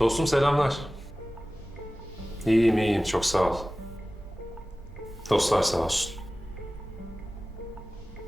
Dostum selamlar. İyiyim iyiyim çok sağ ol. Dostlar sağ olsun.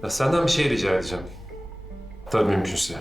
Ya senden bir şey rica edeceğim. Tabii mümkünse.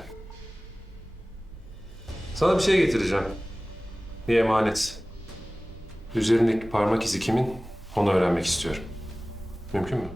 Sana bir şey getireceğim. Bir emanet. Üzerindeki parmak izi kimin? Onu öğrenmek istiyorum. Mümkün mü?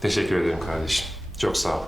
Teşekkür ederim kardeşim. Çok sağ ol.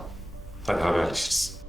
Hadi haberleşiriz.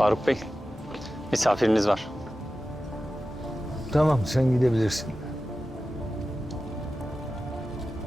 Faruk Bey, misafiriniz var. Tamam sen gidebilirsin.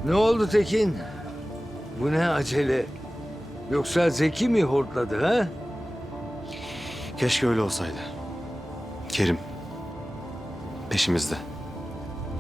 Ne oldu Tekin? Bu ne acele? Yoksa Zeki mi hortladı ha? Keşke öyle olsaydı. Kerim. Peşimizde.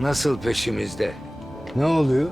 Nasıl peşimizde? Ne oluyor?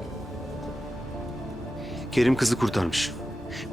Kerim kızı kurtarmış.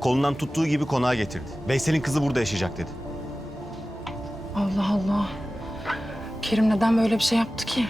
Kolundan tuttuğu gibi konağa getirdi. Veysel'in kızı burada yaşayacak dedi. Allah Allah. Kerim neden böyle bir şey yaptı ki?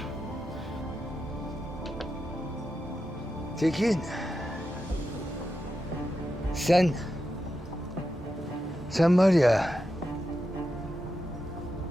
Tekin. Sen... Sen var ya...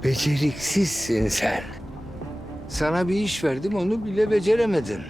Beceriksizsin sen. Sana bir iş verdim onu bile beceremedin.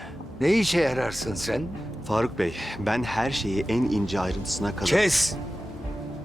Ne işe yararsın sen? Faruk Bey, ben her şeyi en ince ayrıntısına kadar... Kes!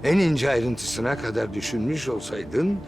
En ince ayrıntısına kadar düşünmüş olsaydın...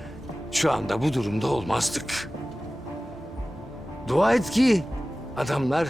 ...şu anda bu durumda olmazdık. Dua et ki adamlar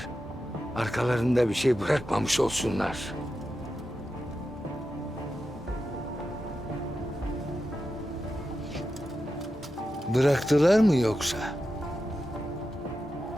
arkalarında bir şey bırakmamış olsunlar. Bıraktılar mı yoksa?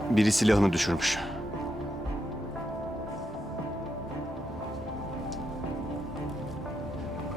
Biri silahını düşürmüş.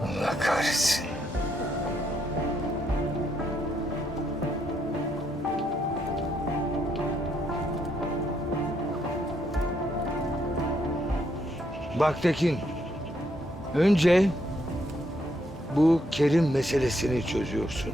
Allah kahretsin. Bak Tekin. Önce bu Kerim meselesini çözüyorsun.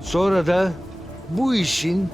Sonra da bu işin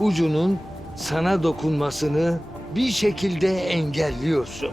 ucunun sana dokunmasını bir şekilde engelliyorsun.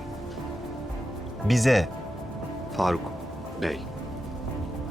Bize. Faruk Bey.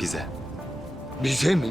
Bize. Bize mi?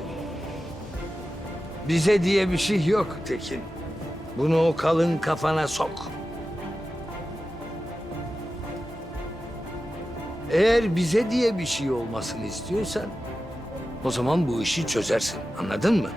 Bize diye bir şey yok Tekin. Bunu o kalın kafana sok. Eğer bize diye bir şey olmasını istiyorsan... ...o zaman bu işi çözersin. Anladın mı?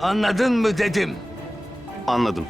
Anladın mı dedim. Anladım.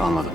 Anladım.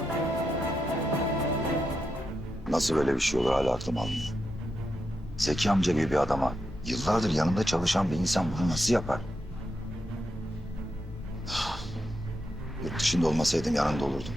Nasıl böyle bir şey olur hala aklım almıyor. Zeki amca gibi bir adama yıllardır yanında çalışan bir insan bunu nasıl yapar? Dışında olmasaydım yanında olurdum.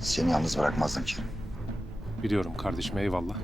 Seni yalnız bırakmazdım ki. Biliyorum kardeşim eyvallah.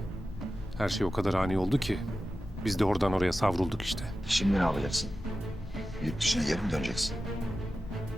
Her şey o kadar ani oldu ki biz de oradan oraya savrulduk işte. Şimdi ne yapacaksın? Yurt dışına geri mi döneceksin?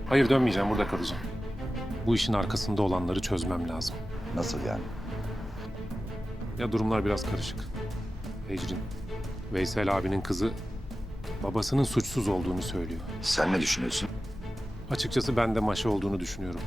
Hayır dönmeyeceğim burada kalacağım. Bu işin arkasında olanları çözmem lazım. Nasıl yani? Ya durumlar biraz karışık. Ecrin, Veysel abinin kızı babasının suçsuz olduğunu söylüyor. Sen ne düşünüyorsun? Açıkçası ben de maşa olduğunu düşünüyorum.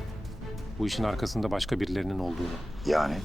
Bu işin arkasında başka birilerinin olduğunu. Yani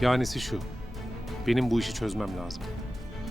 Yanisi şu. Benim bu işi çözmem lazım.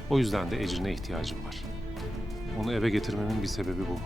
O yüzden de Ecrin'e ihtiyacım var. Onu eve getirmemin bir sebebi bu.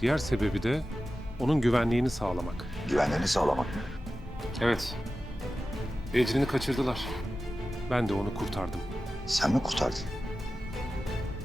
Diğer sebebi de onun güvenliğini sağlamak. güvenliğini sağlamak mı? Evet. Ecrin'i kaçırdılar. Ben de onu kurtardım. Sen mi kurtardın?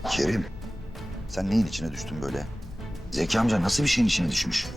Kerim, sen neyin içine düştün böyle? Zeki amca nasıl bir şeyin içine düşmüş?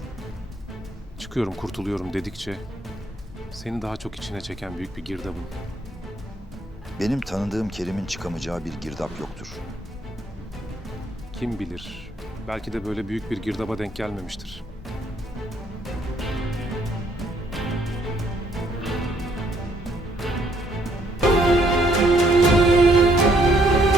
Çıkıyorum kurtuluyorum dedikçe seni daha çok içine çeken büyük bir girdabım. Benim tanıdığım Kerim'in çıkamayacağı bir girdap yoktur. Kim bilir belki de böyle büyük bir girdaba denk gelmemiştir.